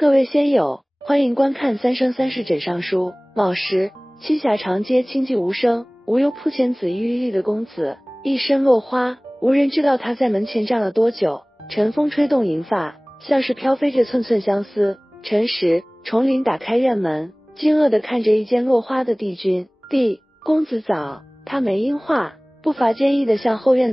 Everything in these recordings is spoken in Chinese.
各位仙友，欢迎观看《三生三世枕上书》。卯时，栖霞长街清寂无声，无忧铺前子郁郁的公子，一身落花，无人知道他在门前站了多久。晨风吹动银发，像是飘飞着寸寸相思。辰时，重林打开院门，惊愕地看着一间落花的帝君。帝公子早。他没应话，步伐坚毅地向后院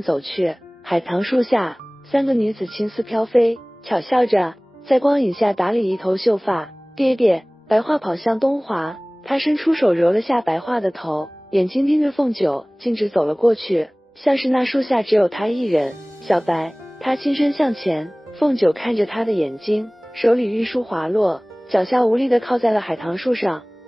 走去。海棠树下，三个女子青丝飘飞，巧笑着。在光影下打理一头秀发，爹爹，白桦跑向东华，他伸出手揉了下白桦的头，眼睛盯着凤九，径直走了过去，像是那树下只有他一人。小白，他轻身向前，凤九看着他的眼睛，手里玉梳滑落，脚下无力的靠在了海棠树上，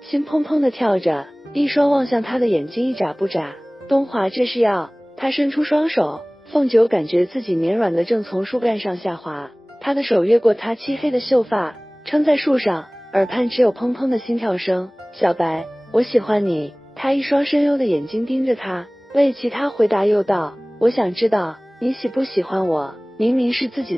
心砰砰的跳着，一双望向他的眼睛一眨不眨。东华这是要？他伸出双手，凤九感觉自己绵软的正从树干上下滑。他的手越过她漆黑的秀发，撑在树上，耳畔只有砰砰的心跳声。小白，我喜欢你。他一双深幽的眼睛盯着他，为其他回答又道：“我想知道你喜不喜欢我。”明明是自己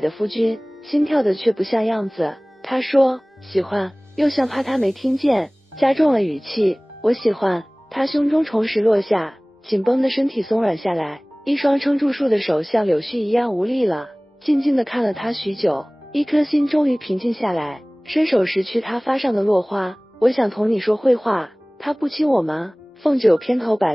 的夫君，心跳的却不像样子。他说喜欢，又像怕他没听见，加重了语气：“我喜欢。”他胸中重石落下，紧绷的身体松软下来，一双撑住树的手像柳絮一样无力了。静静的看了他许久，一颗心终于平静下来，伸手拾去他发上的落花。我想同你说会话，他不亲我吗？凤九偏头摆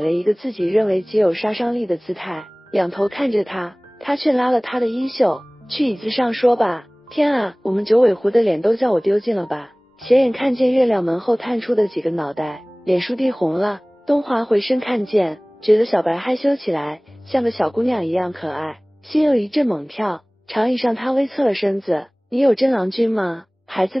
了一个自己认为极有杀伤力的姿态，仰头看着他，他却拉了他的衣袖，去椅子上说吧。天啊，我们九尾狐的脸都叫我丢尽了吧？斜眼看见月亮门后探出的几个脑袋，脸倏地红了。东华回身看见，觉得小白害羞起来，像个小姑娘一样可爱，心又一阵猛跳。长椅上，他微侧了身子。你有真郎君吗？孩子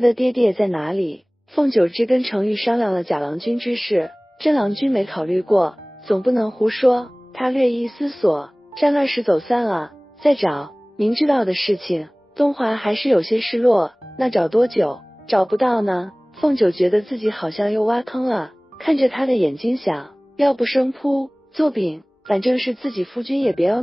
的爹爹在哪里？凤九之跟程昱商量了假郎君之事，真郎君没考虑过，总不能胡说。他略一思索，战乱时走散了，再找。明知道的事情，东华还是有些失落。那找多久？找不到呢。凤九觉得自己好像又挖坑了，看着他的眼睛想，要不生扑做饼，反正是自己夫君，也别要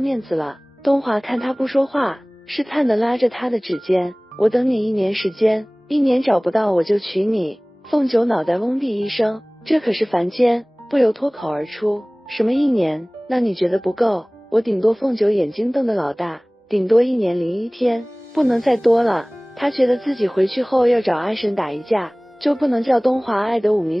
面子了。东华看他不说话。试探的拉着他的指尖，我等你一年时间，一年找不到我就娶你。凤九脑袋嗡地一声，这可是凡间，不由脱口而出：什么一年？那你觉得不够？我顶多凤九眼睛瞪得老大，顶多一年零一天，不能再多了。他觉得自己回去后要找安神打一架，就不能叫东华爱得五迷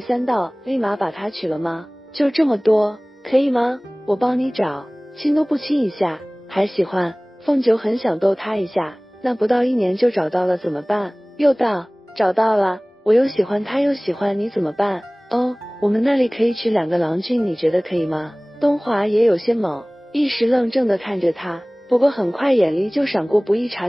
三道，立马把他娶了吗？就这么多，可以吗？我帮你找，亲都不亲一下，还喜欢？凤九很想逗他一下，那不到一年就找到了怎么办？又道找到了，我又喜欢他又喜欢你怎么办？哦，我们那里可以娶两个郎君，你觉得可以吗？东华也有些懵，一时愣怔的看着他，不过很快眼里就闪过不易察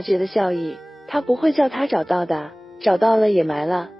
觉的笑意。他不会叫他找到的，找到了也埋了，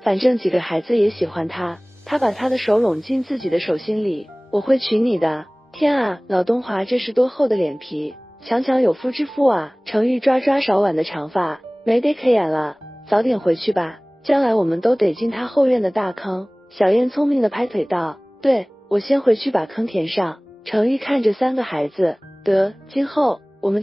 反正几个孩子也喜欢他。他把他的手拢进自己的手心里，我会娶你的。天啊，老东华这是多厚的脸皮！强强有夫之妇啊！程玉抓抓勺碗的长发，没得可演了。早点回去吧，将来我们都得进他后院的大坑。小燕聪明的拍腿道：“对，我先回去把坑填上。”程玉看着三个孩子，得，今后我们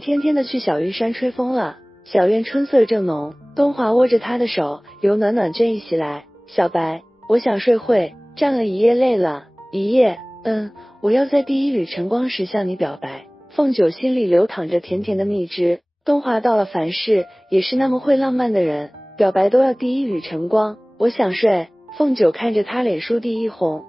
天天的去小玉山吹风了。小院春色正浓，东华握着他的手，有暖暖倦意袭来。小白，我想睡会，站了一夜累了。一夜，嗯，我要在第一缕晨光时向你表白。凤九心里流淌着甜甜的蜜汁。东华到了凡事也是那么会浪漫的人，表白都要第一缕晨光。我想睡。凤九看着他脸倏地一红，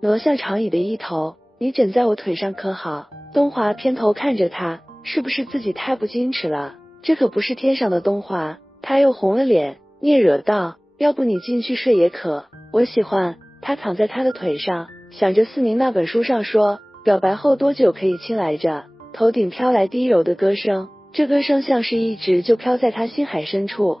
挪向长椅的一头，你枕在我腿上可好？东华偏头看着他，是不是自己太不矜持了？这可不是天上的东华。他又红了脸，嗫惹道：“要不你进去睡也可，我喜欢。”他躺在他的腿上，想着四明那本书上说，表白后多久可以亲来着。头顶飘来低柔的歌声，这歌声像是一直就飘在他心海深处。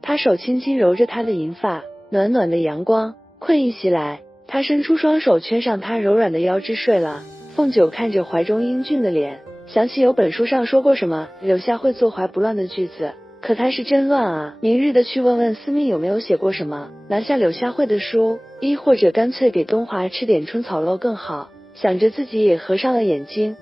他手轻轻揉着她的银发，暖暖的阳光，困意袭来，他伸出双手圈上她柔软的腰肢睡了。凤九看着怀中英俊的脸，想起有本书上说过什么柳下惠坐怀不乱的句子，可他是真乱啊！明日的去问问司命有没有写过什么，拿下柳下惠的书，亦或者干脆给东华吃点春草肉更好。想着自己也合上了眼睛。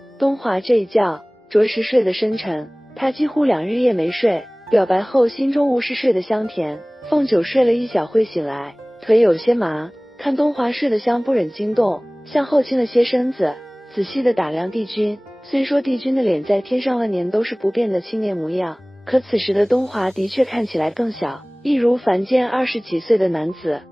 东华这一觉着实睡得深沉，他几乎两日夜没睡，表白后心中无事睡得香甜。凤九睡了一小会醒来，腿有些麻，看东华睡得香，不忍惊动，向后倾了些身子，仔细的打量帝君。虽说帝君的脸在天上万年都是不变的青年模样，可此时的东华的确看起来更小，一如凡间二十几岁的男子，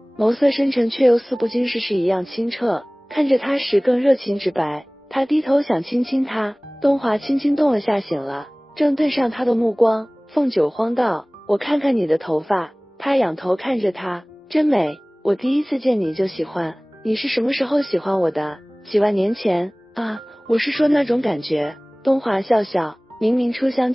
眸色深沉却又似不经世事一样清澈，看着他时更热情直白。他低头想亲亲他，东华轻轻动了下，醒了，正对上他的目光。凤九慌道：“我看看你的头发。”他仰头看着他，真美。我第一次见你就喜欢你，是什么时候喜欢我的？几万年前啊。我是说那种感觉。东华笑笑，明明初相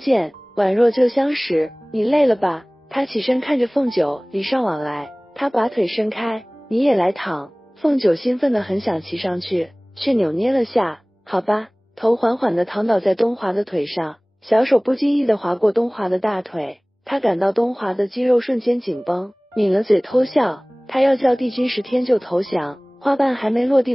见，宛若旧相识。你累了吧？他起身看着凤九，礼尚往来。他把腿伸开，你也来躺。凤九兴奋的很想骑上去，却扭捏了下。好吧，头缓缓的躺倒在东华的腿上，小手不经意的划过东华的大腿。他感到东华的肌肉瞬间紧绷，抿了嘴偷笑。他要叫帝君十天就投降。花瓣还没落地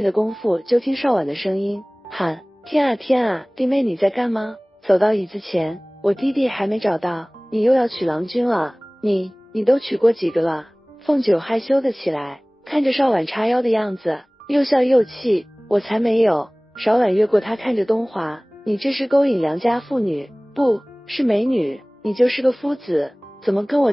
的功夫，就听邵婉的声音喊。天啊天啊，弟妹你在干吗？走到椅子前，我弟弟还没找到，你又要娶郎君了？你你都娶过几个了？凤九害羞的起来，看着邵婉叉腰的样子，又笑又气。我才没有。邵婉越过他，看着东华，你这是勾引良家妇女，不是美女，你就是个夫子，怎么跟我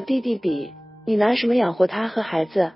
弟弟比？你拿什么养活他和孩子？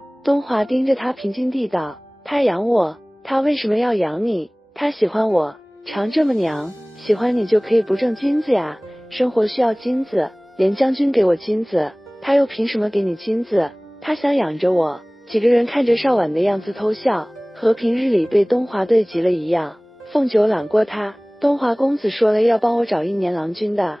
东华盯着他，平静地道：他养我，他为什么要养你？他喜欢我，常这么娘。喜欢你就可以不挣金子呀，生活需要金子。连将军给我金子，他又凭什么给你金子？他想养着我。几个人看着邵婉的样子偷笑，和平日里被东华对急了一样。凤九揽过他，东华公子说了要帮我找一年郎君的，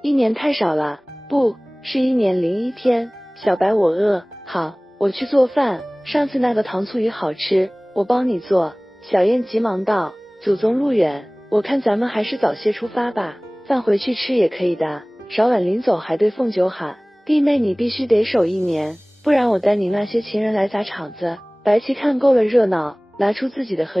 一年太少了，不是一年零一天。小白我饿，好，我去做饭。上次那个糖醋鱼好吃，我帮你做。小燕急忙道。祖宗路远，我看咱们还是早些出发吧。饭回去吃也可以的。少晚临走还对凤九喊：“弟妹，你必须得守一年，不然我带你那些情人来砸场子。”白棋看够了热闹，拿出自己的合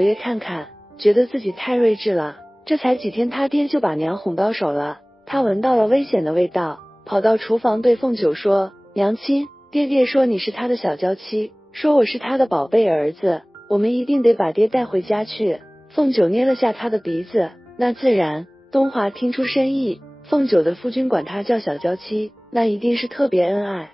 约看看，觉得自己太睿智了。这才几天，他爹就把娘哄到手了。他闻到了危险的味道，跑到厨房对凤九说：“娘亲，爹爹说你是他的小娇妻，说我是他的宝贝儿子，我们一定得把爹带回家去。”凤九捏了下他的鼻子，那自然。东华听出深意，凤九的夫君管他叫小娇妻，那一定是特别恩爱，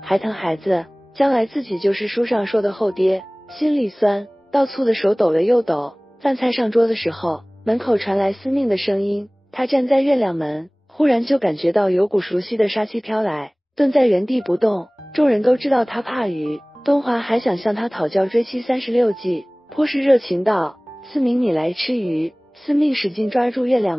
还疼孩子，将来自己就是书上说的后爹，心里酸，倒醋的手抖了又抖。饭菜上桌的时候，门口传来司命的声音，他站在月亮门，忽然就感觉到有股熟悉的杀气飘来，顿在原地不动。众人都知道他怕鱼，东华还想向他讨教追妻三十六计，颇是热情道。司命，你来吃鱼。司命使劲抓住月亮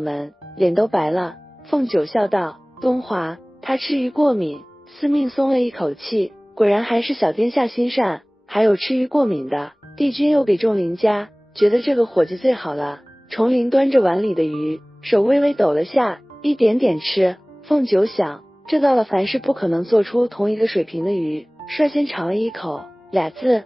门，脸都白了。凤九笑道：“东华，他吃鱼过敏。”司命松了一口气，果然还是小殿下心善。还有吃鱼过敏的，帝君又给仲林家，觉得这个伙计最好了。重林端着碗里的鱼，手微微抖了下，一点点吃。凤九想，这到了凡事不可能做出同一个水平的鱼，率先尝了一口，俩字：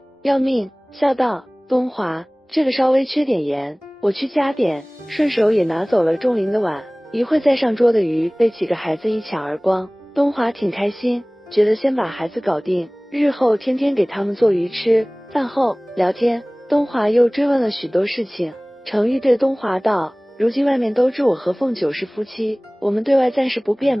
要命。笑道：“东华。”这个稍微缺点盐，我去加点。顺手也拿走了仲林的碗，一会再上桌的鱼被几个孩子一抢而光。东华挺开心，觉得先把孩子搞定，日后天天给他们做鱼吃。饭后聊天，东华又追问了许多事情。程昱对东华道：“如今外面都知我和凤九是夫妻，我们对外暂时不便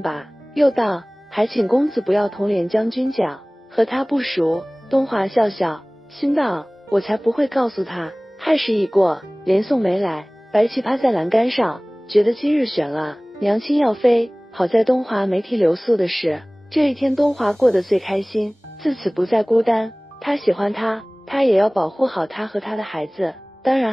吧？”又道：“还请公子不要同连将军讲，和他不熟。”东华笑笑，心道：“我才不会告诉他。”亥时已过，连宋没来。白棋趴在栏杆上，觉得今日悬了，娘亲要飞。好在东华没提留宿的事。这一天，东华过得最开心，自此不再孤单。他喜欢他，他也要保护好他和他的孩子，当然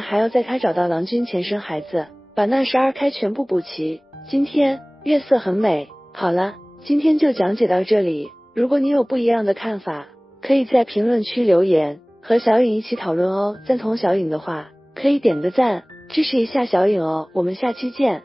还要在他找到郎君前生孩子，把那十二开全部补齐。今天月色很美。好了，今天就讲解到这里。如果你有不一样的看法，可以在评论区留言。和小颖一起讨论哦，赞同小颖的话可以点个赞，支持一下小颖哦，我们下期见。